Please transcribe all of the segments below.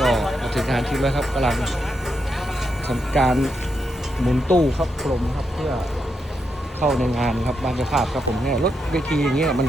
ก็มาถึงงานที่แล้วครับกำลังทำการหมุนตู้ครับกลมครับเพื่อเข้าในงานครับบานเจ้าภาพครับผมเนี่ยรถเวทีอย่างเงี้ยมัน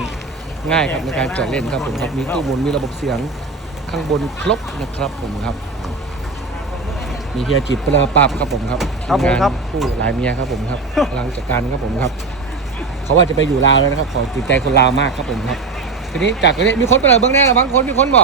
ง่ายครับในการจัดเล่นครับผมครับมีตู้หมุนมีระบบเสียงข้างบนครบนะครับผมครับ มีเฮียจิตเปลปับครับผมครับครับผมครับทีงานผู้หลายเมียครับผมครับกำลังจัดการครับผมครับ เขาว่าจะไปอยู่ลาวแล้วนะครับขอติดใจคนลาวมากครับผมครับทีนี้จากนี้มีคนไปเลยเบื้องแน่หรือบางคนมีคนบ่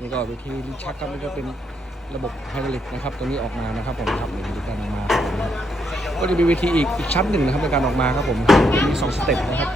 นี่ก็เวทีลิชักครับนี่ก็เป็นระบบไฮดรอลิกนะครับตัวนี้ออกมานะครับผมครับนี่ดูการออกมาครับก็จะมีเวทีอีกอีกชั้นหนึ่งนะครับในการออกมาครับผมจะมีสองสเต็ปนะครับ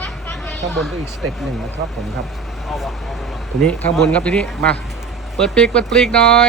ข้างบนก็อีกสเต็ปหนึ่งนะครับผมครับทีนี้ข้างบนครับทีนี้มา เปิดปีกเปิดปลีกหน่อย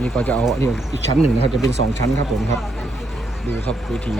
นี่ก็จะเอาอันนี้อีกชั้นหนึ่งนะครับจะเป็นสองชั้นครับผมครับ ดูครับเวที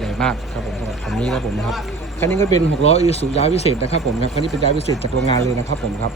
ใหญ่มากครับผมสำหรับคันนี้ครับผมครับคันนี้ก็เป็น6ล้ออีสุย้ายพิเศษนะครับผมครับคันนี้เป็นย้ายพิเศษจากโรงงานเลยนะครับผมครับ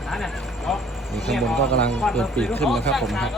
นี่ข้างบนก็กำลังเปิดปีกขึ้นนะครับผมครับ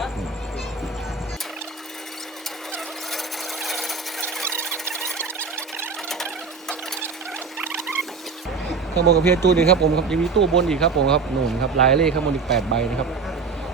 ข้างบนกับเพียตู้นี่ครับผมครับยังมีตู้บนอีกครับผมครับนู่นครับลายเลขข้างบนอีก 8 ใบนะครับ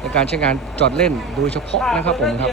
ในการใช้งานจอดเล่นโดยเฉพาะนะครับผมครับ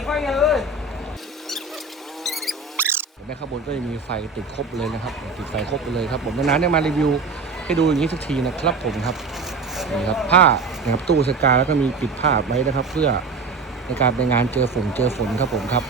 ด้านข้างบนก็จะมีไฟติดครบเลยนะครับ ติดไฟครบไปเลยครับผมดังนั้นเนี่ยมารีวิวให้ดูอย่างนี้ทุกทีนะครับผมครับนี่ครับผ้านะครับตู้สกาแล้วก็มีปิดผ้าไว้นะครับ เพื่อในการไปงานเจอฝนเจอฝนครับผมครับ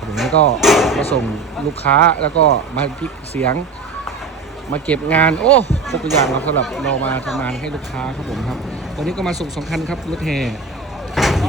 ผมนี้ก็มาส่งลูกค้าแล้วก็มาพลิกเสียง มาเก็บงานโอ้ครบทุกอย่างครับสำหรับเรามาทำงานให้ลูกค้าครับผมครับวันนี้ก็มาส่งสองคันครับรถแห่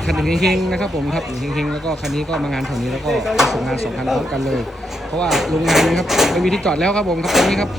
คันหนึ่งเฮงๆนะครับผมครับเฮงๆแล้วก็คันนี้ก็มางานแถวนี้แล้วก็ส่งงานสองคันพร้อมกันเลย เพราะว่าโรงงานนะครับไม่มีที่จอดแล้วครับผมครับตอนนี้ครับ